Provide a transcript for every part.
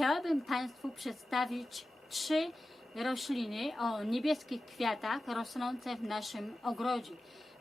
Chciałabym Państwu przedstawić trzy rośliny o niebieskich kwiatach rosnące w naszym ogrodzie.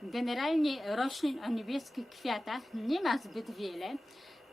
Generalnie roślin o niebieskich kwiatach nie ma zbyt wiele,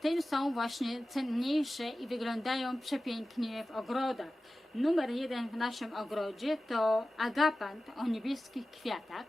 tym są właśnie cenniejsze i wyglądają przepięknie w ogrodach. Numer jeden w naszym ogrodzie to agapant o niebieskich kwiatach.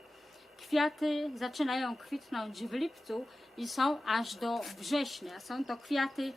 Kwiaty zaczynają kwitnąć w lipcu i są aż do września. Są to kwiaty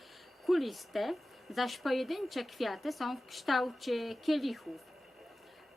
kuliste, zaś pojedyncze kwiaty są w kształcie kielichów.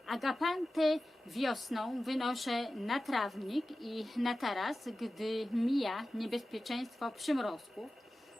Agapanty wiosną wynoszę na trawnik i na taras, gdy mija niebezpieczeństwo przymrozków.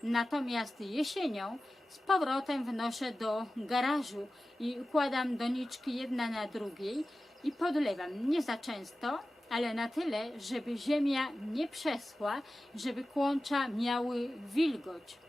Natomiast jesienią z powrotem wnoszę do garażu i układam doniczki jedna na drugiej i podlewam nie za często, ale na tyle, żeby ziemia nie przeschła, żeby kłącza miały wilgoć.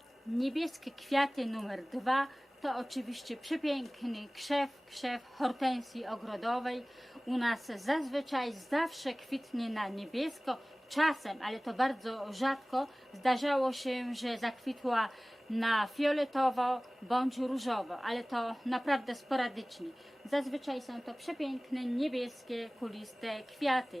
Niebieskie kwiaty numer dwa to oczywiście przepiękny krzew, krzew hortensji ogrodowej. U nas zazwyczaj zawsze kwitnie na niebiesko, czasem, ale to bardzo rzadko, zdarzało się, że zakwitła na fioletowo bądź różowo, ale to naprawdę sporadycznie. Zazwyczaj są to przepiękne, niebieskie, kuliste kwiaty.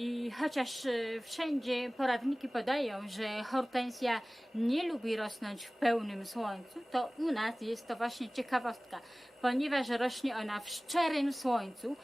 I chociaż y, wszędzie poradniki podają, że hortensja nie lubi rosnąć w pełnym słońcu, to u nas jest to właśnie ciekawostka, ponieważ rośnie ona w szczerym słońcu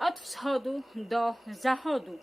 od wschodu do zachodu.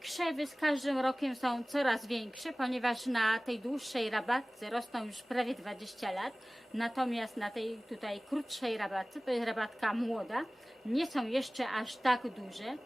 Krzewy z każdym rokiem są coraz większe, ponieważ na tej dłuższej rabatce rosną już prawie 20 lat, natomiast na tej tutaj krótszej rabatce, to jest rabatka młoda, nie są jeszcze aż tak duże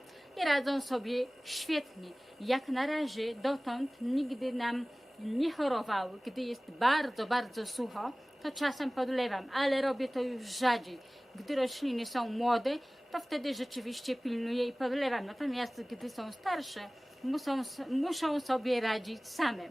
i radzą sobie świetnie. Jak na razie dotąd nigdy nam nie chorowały. Gdy jest bardzo, bardzo sucho, to czasem podlewam, ale robię to już rzadziej. Gdy rośliny są młode, to wtedy rzeczywiście pilnuję i podlewam. Natomiast gdy są starsze, muszą, muszą sobie radzić same.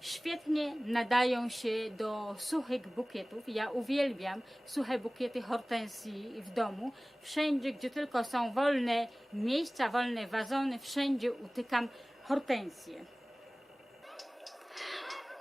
Świetnie nadają się do suchych bukietów. Ja uwielbiam suche bukiety hortensji w domu. Wszędzie, gdzie tylko są wolne miejsca, wolne wazony, wszędzie utykam hortensję.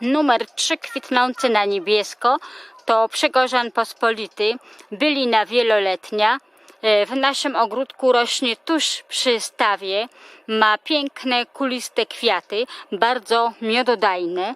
Numer 3 kwitnący na niebiesko to Przegorzan Pospolity, bylina wieloletnia. E, W naszym ogródku rośnie tuż przy stawie. Ma piękne, kuliste kwiaty, bardzo miododajne.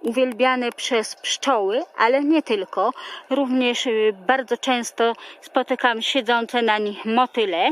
Uwielbiane przez pszczoły, ale nie tylko. Również y, bardzo często spotykam siedzące na nich motyle.